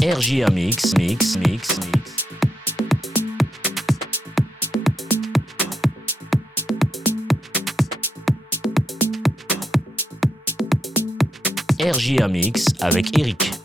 RJA Mix, Mix, Mix, Mix. RJA Mix avec Eric.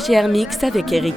RGR Mix avec Eric.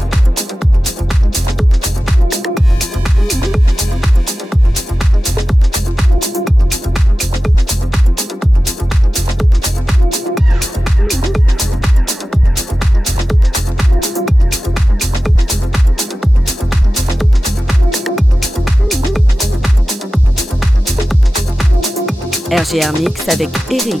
RGR Mix avec Eric.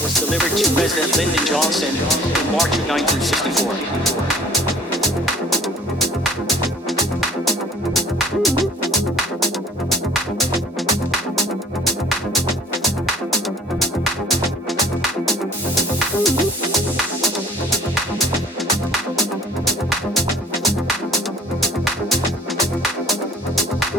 was delivered to President Lyndon Johnson in March of 1964.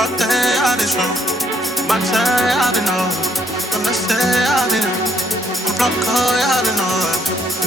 I've been through. I've been all. I'ma Maxe I've been. Îmi placă adeno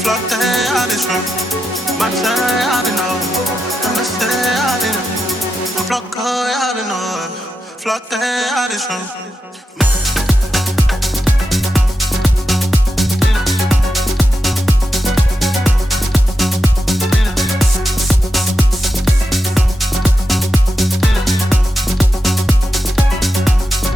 Floate adescun Maxe adeno Rămnese adeno Îmi I've been adescun